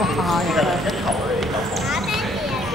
我下嚟。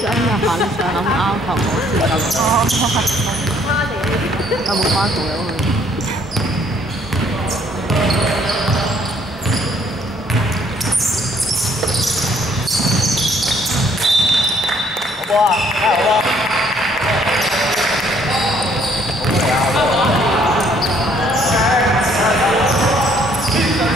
真係下嚟上諗啱頭，我先得。哦，花，有冇花地啊？好啊，太好了！好啊，好啊！